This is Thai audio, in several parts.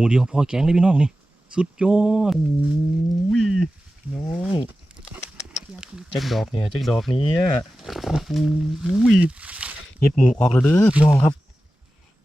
หมูเดียวพอแกงเลยพี่น้องนี่ สุดยอดอุ้ยน้องจักดอกเนี่ยจักดอกเนี้ยโอ้โหเห็ดหมูออกแล้วเด้อพี่น้องครับ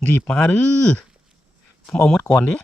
รีบมาเด้อผมเอาหมดก่อนเด้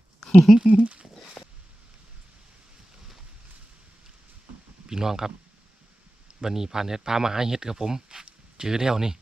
พี่น้องครับวันนี้ผ่านเห็ดพามาหาเห็ดครับผม เจอแล้วนี่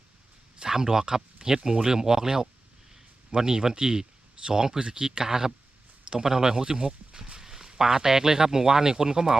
สามดอกครับเห็ดหมูเริ่มออกแล้ว วันนี้วันที่สองพฤศจิกาครับ ตองพันร้อยหกสิบหกป่าแตกเลยครับเมื่วานนี่คนเขาเหมา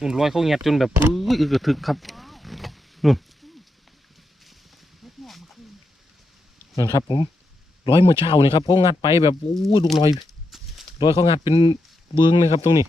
นุ่นลอยเขาเงียบจนแบบอื้ออึกระทึกครับนั่นครับ ผมร้อยเมื่อเช้านี่ครับเขางัดไปแบบอู้ดูรอยรอยเขางัดเป็นเบืองเลยครับ ตรงนี้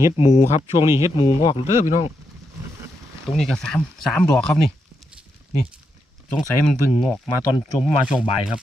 เห็ดหมูครับช่วงนี้เห็ดหมูงอกเด้อพี่น้อง ตรงนี้ก็สามสามดอกครับนี่ นี่สงสัยมันเพิ่งงอกมาตอนจมมาช่วงบ่ายครับ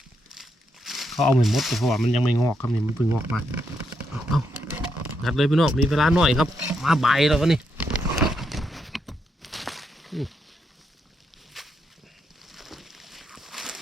เขาเอาเหมือนมดเพราะว่ามันยังไม่งอกครับนี่มันเพิ่งงอกมาเอาเอางัดเลยพี่น้องมีเวลาหน่อยครับ มาใบาแล้ววะนี่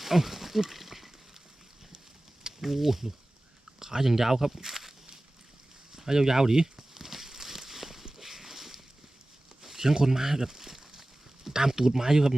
เอาอุ๊บโอ้ขาอย่างยาวครับขายาวๆดิเสียงคนมาแบบตามตูดหมาอยู่ครับ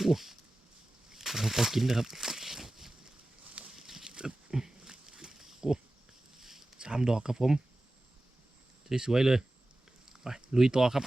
โอ้กำลัง พอกินนะครับโอ้สามดอกครับผม สวยๆเลย ไปลุยต่อครับ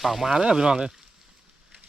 เปล่ามาเลยพี่น้องเลย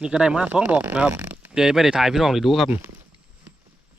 นี่ก็ได้มาท้องดอกนะครับเดี๋ยวไม่ได้ถ่ายพี่น้องเลยดูครับ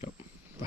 ครับไป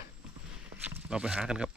เราไปหากันครับ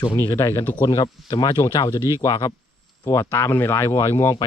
ช่วงนี้ก็ได้กันทุกคนครับ แต่มาช่วงเช้าจะดีกว่าครับ เพราะว่าตามันไม่ลายเพราะว่ามองไป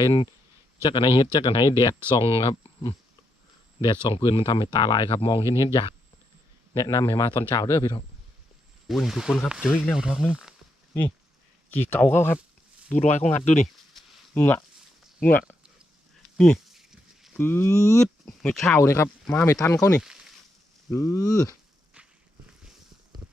จักกันไหนเฮ็ดจักกันไหนแดดส่องครับแดดส่องพื้นมันทำให้ตาลายครับ มองเห็นเห็นยาก แนะนำให้มาตอนเช้าเด้อพี่น้องโอ้นี่ทุกคนครับเจออีกแล้วดอกหนึงนี่ กี่เก่าเขาครับ ดูรอยเขางัดดูนี่เงอะเงอะนี่ปื๊ดเมื่อเช้านี่ครับ มาไม่ทันเขานี่เออ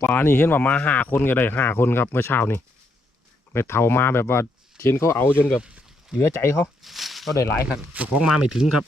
ป่านี่เห็นว่ามาห้าคนก็ได้ห้าคนครับเมื่อเช้านี่ไปเท่ามาแบบว่าเห็นเขาเอาจนแบบเหลือใจเขา ก็ได้หลายครับแต่ของมาไม่ถึงครับ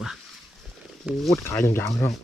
ว้าโอ้ขายยาวๆเลย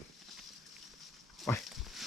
ไป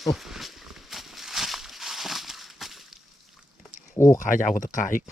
โอ้โอ้ขายาวกว่าตะกายอีก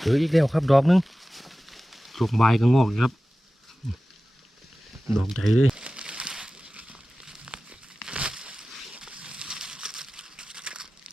เจออีกแล้วครับ ดอกหนึงช่วงใบายก็งอกอีกครับ ดอกใหญ่เลย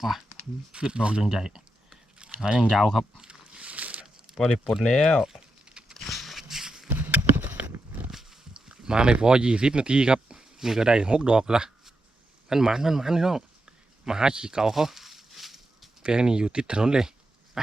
ว้าขึ้นดอกยังใหญ่ หายังยาวครับพอได้ผลแล้ว มาไม่พอยี่สิบนาทีครับ นี่ก็ได้หกดอกละมันหมานมันหมานพี่น้อง มาหาขี่เก่าเขาแปลงนี่อยู่ติดถนนเลย ไป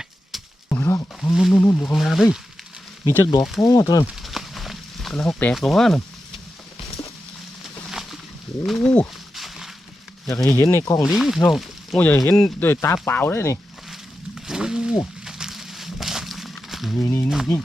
พี่น้องนู่นนู่นนู่นอยู่ข้างหน้าเลย มีจักดอกโอ้ตัวนั้นกำลังแตกหรอวะนั่น โอ้อยากให้เห็นในกล้องดิน้องโอ้อยากเห็นด้วยตาเปล่าเลยนี่โอ้นี่นี่นี่นี่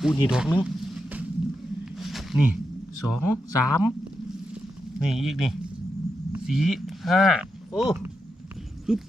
อู้นี่ดอกหนึงนี่สองสามนี่อีกนี่สี่ห้าโอ้ฮึบ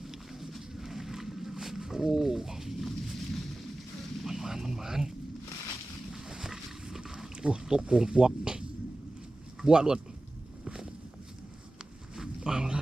โอ้มันมันมันมันโอ้ตกโกงปวกบัวหลวด เอาละ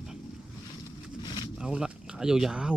เอาละขายาว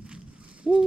ๆอู้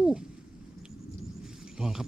ลองครับ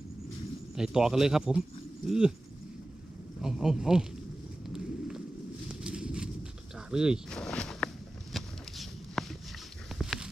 ใส่ต่อกันเลยครับผมเออเอาเอาเอากาเลย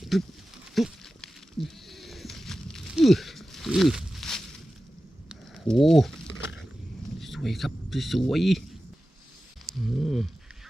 ปึ๊บปึ๊บอืออือโอ้สวยครับสวยอืม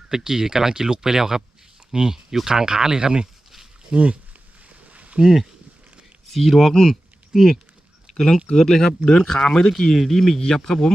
ตะกี้กำลังกินลุกไปแล้วครับ นี่อยู่คางขาเลยครับนี่ นี่ นี่สีดอกนู่น นี่กำลังเกิดเลยครับ เดินขามไปตะกี้ดีไม่เหยียบครับผม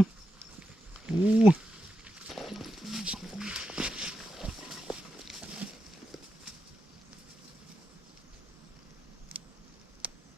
โอ้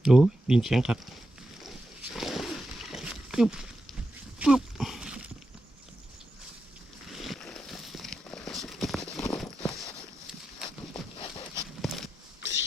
โอ้ดินแข็งครับปึ๊บปึ๊บ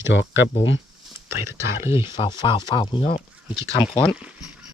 ดอกครับผมใส่ตะกาเลยฝ้าวฝ้าวฝ้าวพี่น้องมันจะคำค้อน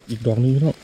อีกดอกหนึงพี่น้อง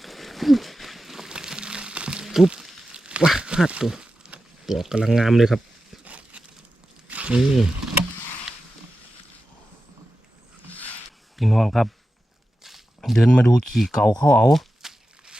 ปุ๊บว้าฮัดตัวดอกกำลังงามเลยครับอืมพี่น้องครับ เดินมาดูขี่เก่าเขาเอา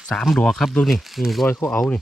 สามดอกครับดูนี่นี่รอยเขาเอานี่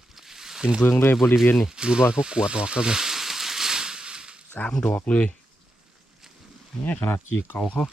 เป็นเบืองเลยบริเวณนี่ดูรอยเขากวดดอกครับนี่สามดอกเลย นี่ขนาดขี่เก่าเขา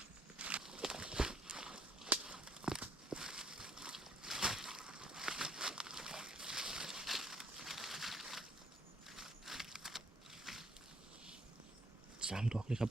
สามดอกเลยครับ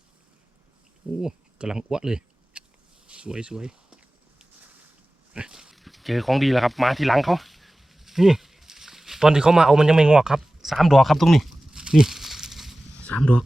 โอ้กำลังอ้วดเลย สวยสวยเจอของดีแล้วครับ มาที่หลังเขา นี่ ตอนที่เขามาเอามันยังไม่งอกครับ สามดอกครับตรงนี้ นี่ สามดอก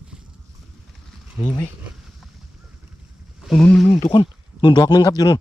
นี่ไหม นู่นนู่นทุกคนนู่นดอกนึงครับอยู่นู่น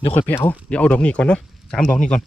เดี๋ยวค่อยไปเอาเดี๋ยวเอาดอกนี้ก่อนเนาะสามดอกนี้ก่อน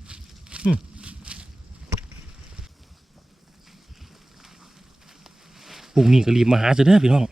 ปุ่งนี้ก็รีบมาหาเสยเด้อพี่น้อง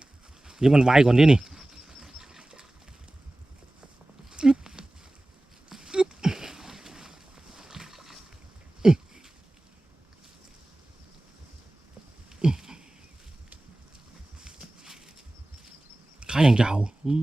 เดี๋ยวมันไวก่อนเด้นี่ ขาอย่างยาวอื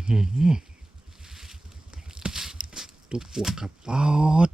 อหือตุ๊กปวดครับปอด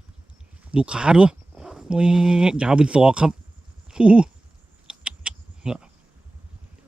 ดูขาดูโอ้ยยาวเป็นศอกครับอู้หูเนี่ย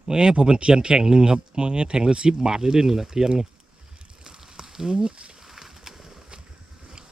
แม่ผมเป็นเทียนแท่งหนึ่งครับแม่แท่งละสิบบาทเลยเด้วยนี่นะเทียนนี่อู้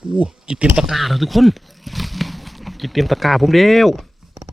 อู้กินเต็มตะกร้าแล้วทุกคนกินเต็มตะกร้าผมเร็ว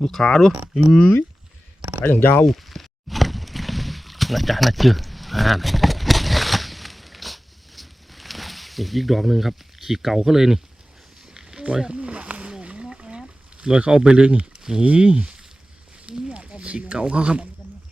ดูขาดูเฮ้ยขาอย่างยาวน่าจะน่าเจออ่านี่อีกดอกหนึ่งครับ ขี่เก่าเขาเลยนี่ลอยลอยเขาเอาไปเลยนี่นี่ขี้เก่าเขาครับ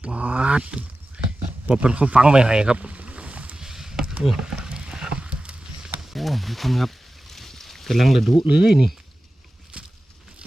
ปาดปอเป็นเขาฟังไว้ให้ครับอือโอ้ทุกคนครับกำลังระดุเลยนี่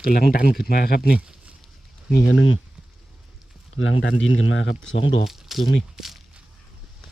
กำลังดันขึ้นมาครับนี่ นี่อันหนึ่งกำลังดันดินขึ้นมาครับสองดอกตรงนี้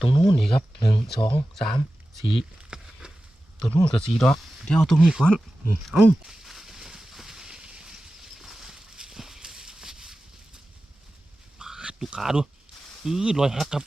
ตรงนู้นนี่ครับหนึ่งสองสามสี่ตรงนู้นกับสีดอกเดี๋ยวเอาตรงนี้ก่อนนี่เอาดูขาดูอื้อรอยหักครับ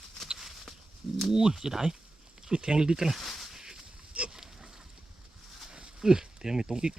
อู้ยเสียดายช่วยแทงลึกๆกันนะอือแทงไม่ตรงอีก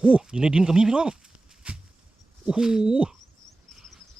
โอ้อยู่ในดินกับมีพี่น้องโอ้โห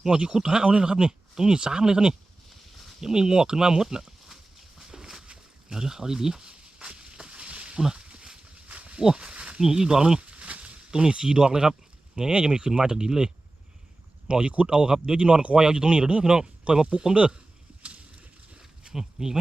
งอกจีคุดหาเอาเลยเหรอครับนี่ตรงนี้สามเลยครับนี่ยังไม่งอกขึ้นมาหมดน่ะเดี๋ยวเดี๋ยวเอาดีๆพูดนะโอ้นี่อีกดอกหนึ่งตรงนี้สี่ดอกเลยครับเนี่ยยังไม่ขึ้นมาจากดินเลยงอกจีคุดเอาครับเดี๋ยวจะนอนคอยเอาอยู่ตรงนี้เด้อพี่น้องคอยมาปลุกผมเด้อมีอีกไหม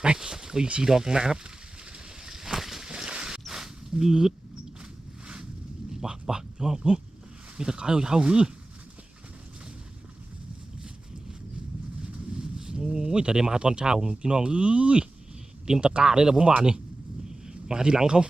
ไปเอาอีกสี่ดอกน้าครับ ยืดป่ะป่ะน้องลุงมีตะขายยาวๆหือโอ้ยแต่ได้มาตอนเช้าพี่น้องเอ้ยเตรียมตะกร้าเลยแหละผมว่านี่ มาที่หลังเขา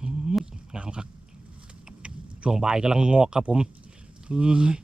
อืมงามครับช่วงบ่ายกำลังงอกครับผมเฮ้ย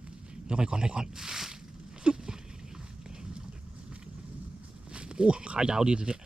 เดี๋ยวไปก่อนไปก่อน อ้ขายาวดีเลยเนี่ย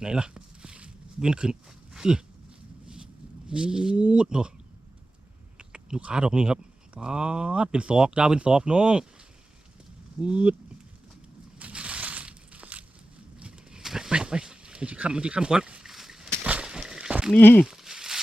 ไหนล่ะเวียนขึ้นอื้อวูดโอ้ดูขาดอกนี้ครับปาดเป็นศอกยาวเป็นศอกน้องวูดไปไปไปมันจะข้ามมันจะข้ามก่อนนี่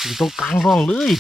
อยู่ตรงกลางร่องเลย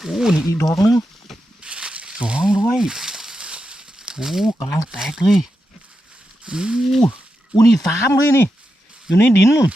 โอ้นี่อีกดอกหนึงสองด้วยโอ้กำลังแตกเลย อู้อู้นี่สามเลยนี่ อยู่ในดินนู่น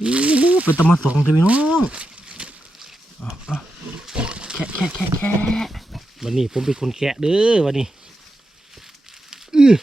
อู้เป็นตะมาสองเถอะพี่น้องแค่แค่แค่แค่วันนี้ผมเป็นคนแคะเด้อวันนี้อือ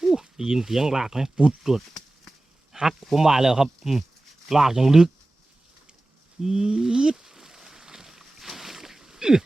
อู้ได้ยินเสียงลากไหมปุดตรวดหักผมว่าแล้วครับ อืมลากอย่างลึกอืดอือ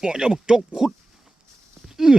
หมอจะบกจกขุดอือ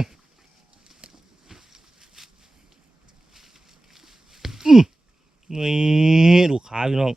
อื้อ นี่ดูขาพี่น้อง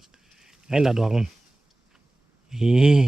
ให้ละดอกมันนี่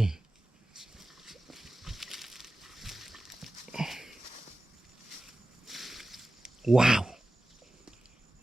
ว้าว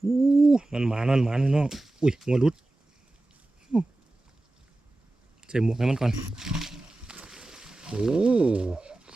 อู้มันหมานมันหมานพี่น้องอุ้ยหัวรุดใส่หมวกให้มันก่อนโอ้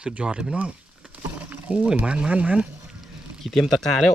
สุดยอดเลยพี่น้องโอ้ยมันมันมันกี่เตรียมตะกร้าแล้ว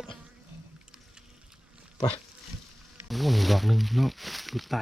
โอ้หนึ่งดอกหนึ่งพี่น้องดูไต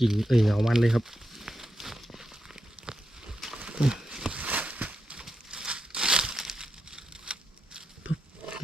กิ่งเอ้ยเงามันเลยครับปึ๊บ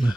มา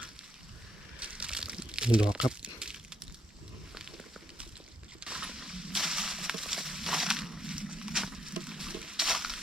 หนึ่งดอกครับ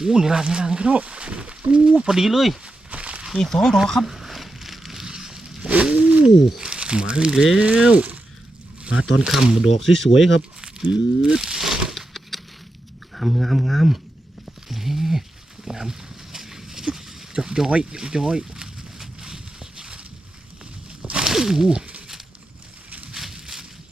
อู้นี่ล่ะนี่ล่ะพี่น้องอู้พอดีเลยนี่สองดอกครับ โอ้มาอีกแล้ว มาตอนค่ำดอกสวยๆครับงามงามงามนี่งามจอกย้อยจอกย้อยอู้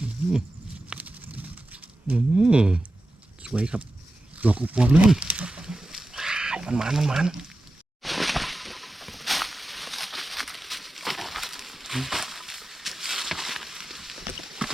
อืมอืมสวยครับ ดอกอุปวมเลยมันมันมันมัน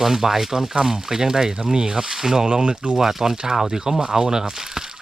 อนบ่ายตอนค่ำก็ยังได้ทำนี่ครับพี่น้องลองนึกดูว่าตอนเช้าที่เขามาเอานะครับ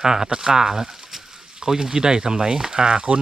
หาตะกร้าแล้วเขายังที่ได้ทำไหนหาคน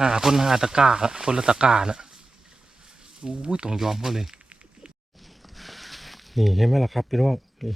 หาคนหาตะกร้าคนละตะกร้านะอู้ยต้องยอมเขาเลย นี่เห็นไหมล่ะครับพี่น้องนี่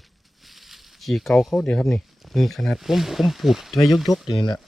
ขี่เกาเขาเดี๋ยวครับนี่นี่ขนาดผมผมพูดไปยกๆอย่างนี้นะ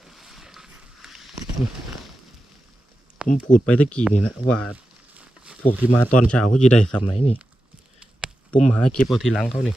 ผมพูดไปตะกี้นี่นะว่าพวกที่มาตอนเช้าเขาจะได้สำไหนนี่ ผมหาเก็บเอาทีหลังเขานี่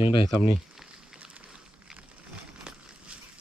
ยังได้สำนี่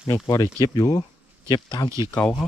ยังพอได้เก็บอยู่ เก็บตามขี่เก่าเขา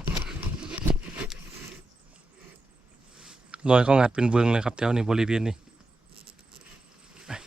รอยเขางัดเป็นเวิงเลยครับแถวในบริเวณนี้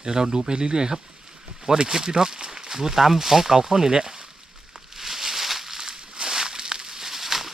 เดี๋ยวเราดูไปเรื่อยๆครับพอได้เก็บอยู่ดอกดูตามของเก่าเขานี่แหละ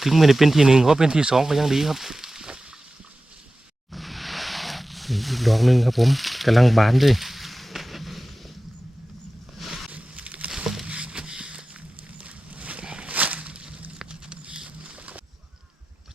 ถึงไม่ได้เป็นที่หนึ่งก็เป็นที่สองก็ยังดีครับ อีกดอกหนึ่งครับผมกำลังบานเลย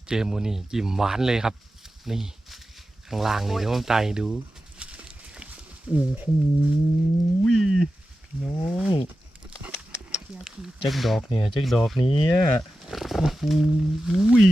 เจอหมูนี่จิ้มหวานเลยครับ นี่ ข้างล่างนี่เดี๋ยวผมไต่ดูโอ้โหพี่น้องจักดอกเนี่ยจักดอกเนี้ยโอ้โหย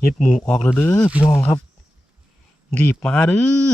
เห็ดหมูออกแล้วเด้อพี่น้องครับ รีบมาเด้อ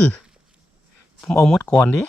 ผมเอาหมดก่อนเด้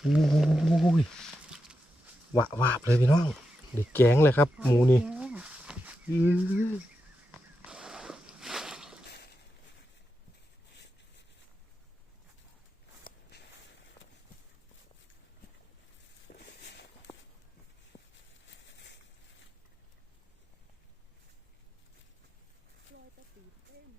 โอ้ยหวะวาบเลยพี่น้องเด็กแกงเลยครับ หมูนี่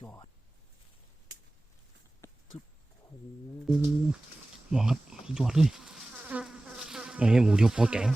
จอดจุ๊บโอ้หมองครับจอดเลยไอ้หมูเดียวพอแกง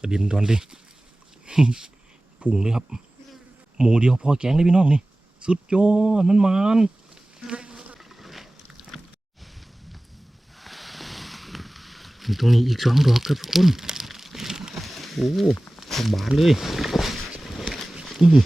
กระเดินตอนดิพุ่งเลยครับ หมูเดียวพอแกงเลยพี่น้องนี่ สุดยอดมันมันตรงนี้อีกสองดอกครับทุกคน โอ้บานเลย อือ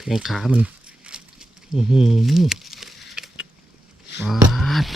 แข้งขามัน อือหือว้าด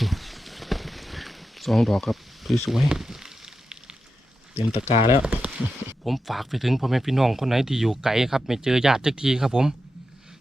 สองดอกครับสวยๆเต็มตะกาแล้ว ผมฝากไปถึงพ่อแม่พี่น้องคนไหนที่อยู่ไกลครับ ไม่เจอญาติจักทีครับผม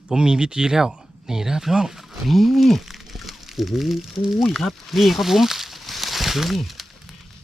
ผมมีวิธีแล้ว นี่นะพี่น้อง นี่โอ้โหครับ นี่ครับผมนี่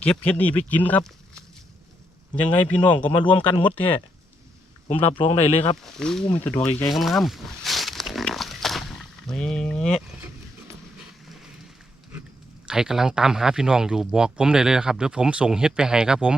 เก็บเห็ดนี่ไปกินครับ ยังไงพี่น้องก็มารวมกันหมดแท้ ผมรับรองได้เลยครับโอ้มีแต่ดอกใหญ่ๆงามๆนี่ใครกำลังตามหาพี่น้องอยู่บอกผมได้เลยครับเดี๋ยวผมส่งเห็ดไปให้ครับ ผม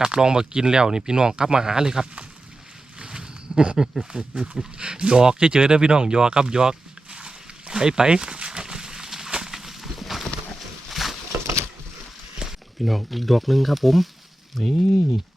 รับรองมากินแล้วนี่พี่น้องกลับมาหาเลยครับหยอกเฉยๆนะพี่น้องหยอกครับหยอกไปไปพี่น้องอีกดอกหนึ่งครับผมนี่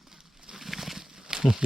โอ้โห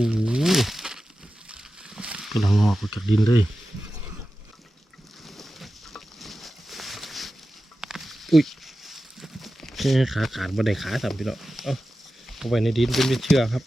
กำลังงอกออกจากดินเลย อุ้ยแค่ขาขาดบันไดขาสามพี่น้องเอาเอาไว้ในดินเป็นเชือกครับ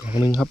ดอกหนึ่งครับ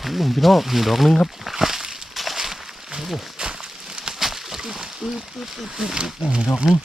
โอ้โหพี่น้องดอกหนึงครับโอ้โหดอกหนึง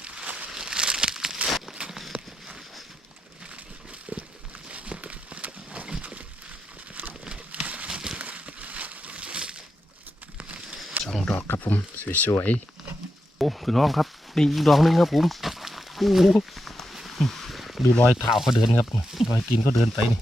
สองดอกครับผม สวยๆ โอ้พี่น้องครับนี่อีกดอกหนึงครับผมโอ้ดูรอยเท้าเขาเดินครับรอยตีนเขาเดินไปนี่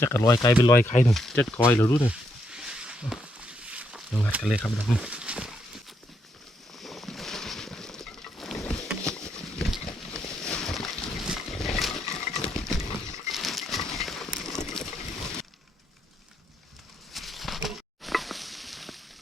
จะกระลอยไกลเป็นลอยไข่หนึ่งจะคอยเหรือรู้หนึ่งลงงัดกันเลยครับดอกนี้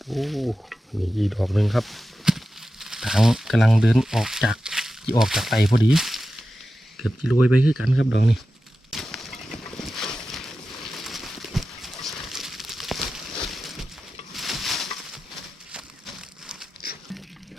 โอ้ นี่อีกดอกหนึ่งครับทางกำลังเดินออกจากที่ออกจากไตพอดี เกือบจะโรยไปคือกันครับดอกนี้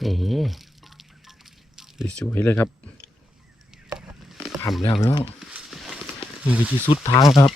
โอ้โหสวยเลยครับทำแล้วพี่น้องนี่คือที่สุดทางครับ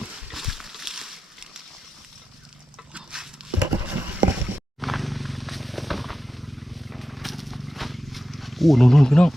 อู้นู่นนู่นพี่น้อง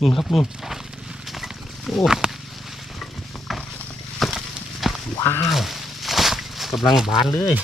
นู่นครับนู่นโอ้ว้าวกำลังบานเลย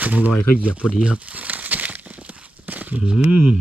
ตรงรอยเขาเหยียบพอดีครับ อืม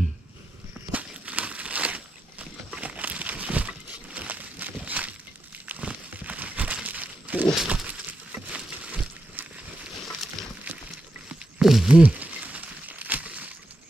อือหือ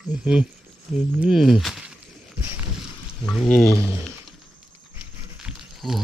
อือหืออือหือ นี่โอ้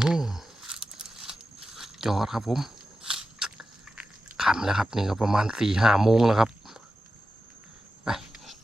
โหจอดครับผมขำแล้วครับนี่ก็ประมาณสี่ห้าโมงแล้วครับ ไป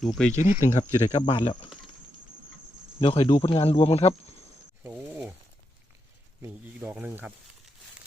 ดูไปอีกนิดหนึ่งครับจะได้กลับบ้านแล้ว เดี๋ยวค่อยดูผลงานรวมกันครับ โอ้ นี่อีกดอกหนึ่งครับ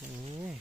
อืม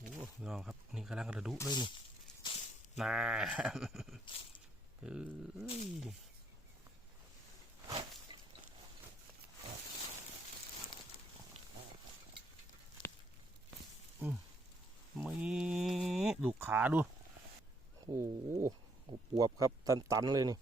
โอ้ยองครับ นี่กำ ลังกระดุเลยนี่น่าเอ้ยอืมไม่ดูขาดูโอ้โหปวบครับ ตัน ๆ เลยนี่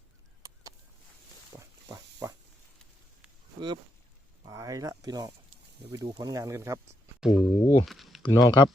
ไปไปไปปึ๊บไปละพี่น้อง เดี๋ยวไปดูผลงานกันครับ โอ้พี่น้องครับ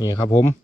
นี่ครับผมผ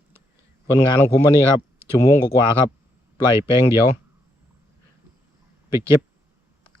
ลงานของผมวันนี้ครับชั่วโมงกว่าครับไล่แปลงเดียว ไปเก็บ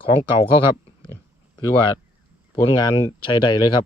ของเก่าเขาครับ ถือว่าผลงานใช้ได้เลยครับ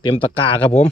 เต็มตะกร้าครับผม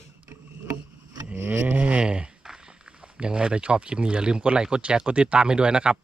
ยังไงแต่ชอบคลิปนี้อย่าลืมกดไลค์กดแชร์กดติดตามให้ด้วยนะครับ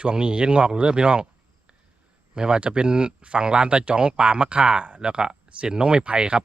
ช่วงนี้เห็นงอกเรื่อยพี่น้อง ไม่ว่าจะเป็นฝั่งร้านตาจ๋องป่ามะค่าแล้วก็เส้นน้องไม้ไผ่ครับ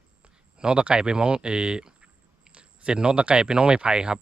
น้องตะไก่ไปมองเออเส้นน้องตะไก่ไปน้องไม้ไผ่ครับ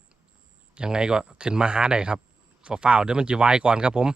ยังไงก็ขึ้นมาหาได้ครับฝ้าวๆเดี๋ยวมันจะวายก่อนครับผม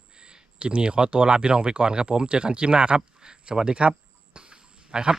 คลิปนี้ขอตัวลาพี่น้องไปก่อนครับผมเจอกันคลิปหน้าครับ สวัสดีครับไปครับ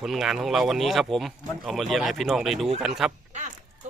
ผลงานของเราวันนี้ครับผม เอามาเลี้ยงให้พี่น้องได้ดูกันครับ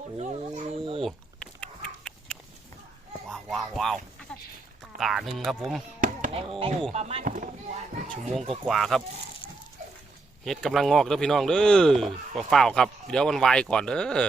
โอ้ว้าวว้าวว้าวกาหนึ่งครับผม โอ้ชั่วโมงกว่าครับ เฮ็ดกำลังงอกเด้อพี่น้องเด้อฝ้าวครับ เดี๋ยวมันวายก่อนเด้อ